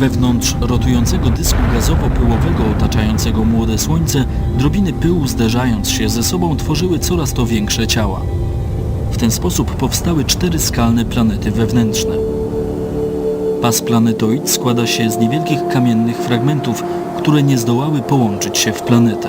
Wewnątrz rotującego dysku gazowo-pyłowego otaczającego młode Słońce drobiny pyłu zderzając się ze sobą tworzyły coraz to większe ciała. W ten sposób powstały cztery skalne planety wewnętrzne. Pas planetoid składa się z niewielkich kamiennych fragmentów, które nie zdołały połączyć się w planetę.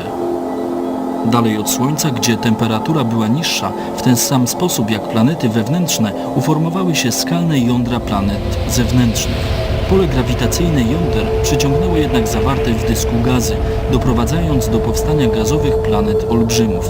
Dalej od Słońca, gdzie temperatura była niższa, w ten sam sposób jak planety wewnętrzne uformowały się skalne jądra planet zewnętrznych. Pole grawitacyjne jąder przyciągnęło jednak zawarte w dysku gazy, doprowadzając do powstania gazowych planet olbrzymów.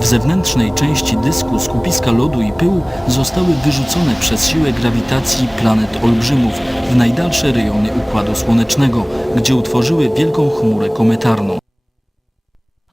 W zewnętrznej części dysku skupiska lodu i pyłu zostały wyrzucone przez siłę grawitacji planet olbrzymów w najdalsze rejony Układu Słonecznego, gdzie utworzyły wielką chmurę kometarną.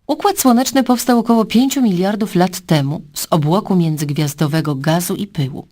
Układ Słoneczny powstał około 5 miliardów lat temu z obłoku międzygwiazdowego gazu i pyłu.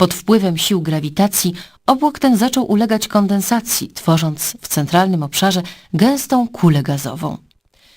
Pod wpływem sił grawitacji obłok ten zaczął ulegać kondensacji, tworząc w centralnym obszarze gęstą kulę gazową.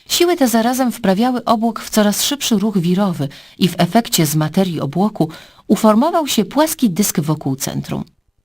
Siły te zarazem wprawiały obłok w coraz szybszy ruch wirowy i w efekcie z materii obłoku uformował się płaski dysk wokół centrum.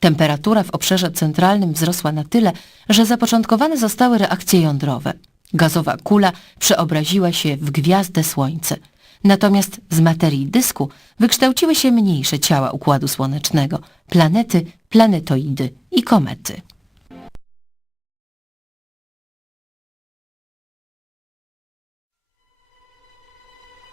Temperatura w obszarze centralnym wzrosła na tyle, że zapoczątkowane zostały reakcje jądrowe. Gazowa kula przeobraziła się w gwiazdę Słońce. Natomiast z materii dysku wykształciły się mniejsze ciała Układu Słonecznego, planety, planetoidy i komety.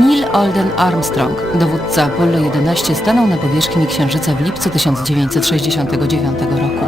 Neil Alden Armstrong, dowódca Apollo 11, stanął na powierzchni Księżyca w lipcu 1969 roku.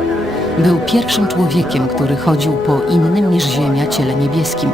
Był pierwszym człowiekiem, który chodził po innym niż Ziemia ciele niebieskim.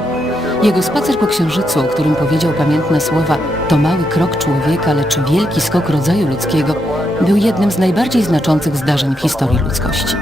Jego spacer po Księżycu, o którym powiedział pamiętne słowa to mały krok człowieka, lecz wielki skok rodzaju ludzkiego, był jednym z najbardziej znaczących zdarzeń w historii ludzkości.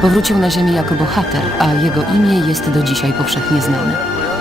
Powrócił na Ziemię jako bohater, a jego imię jest do dzisiaj powszechnie znane.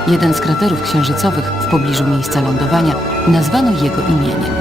Jeden z kraterów księżycowych w pobliżu miejsca lądowania nazwano jego imieniem.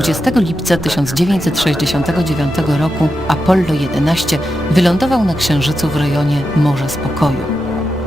20 lipca 1969 roku Apollo 11 wylądował na Księżycu w rejonie Morza Spokoju.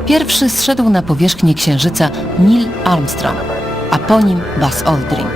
Pierwszy zszedł na powierzchnię Księżyca Neil Armstrong, a po nim Buzz Aldrin.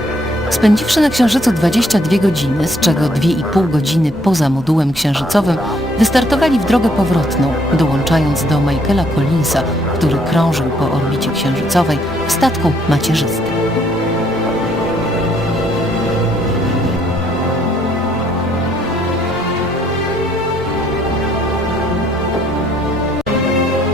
Spędziwszy na Księżycu 22 godziny, z czego 2,5 godziny poza modułem księżycowym, wystartowali w drogę powrotną, dołączając do Michaela Collinsa, który krążył po orbicie księżycowej w statku macierzystym.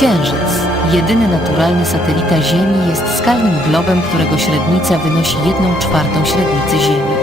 Księżyc, jedyny naturalny satelita Ziemi, jest skalnym globem, którego średnica wynosi 1 czwartą średnicy Ziemi.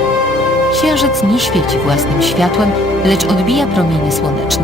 Księżyc nie świeci własnym światłem, lecz odbija promienie słoneczne.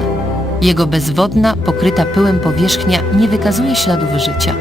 Jego bezwodna, pokryta pyłem powierzchnia nie wykazuje śladów życia.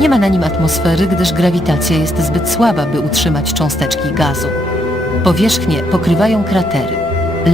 Nie ma na nim atmosfery, gdyż grawitacja jest zbyt słaba, by utrzymać cząsteczki gazu. Powierzchnię pokrywają kratery.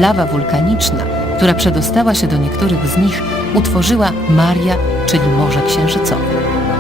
Lawa wulkaniczna, która przedostała się do niektórych z nich, utworzyła Maria, czyli Morze Księżycowe.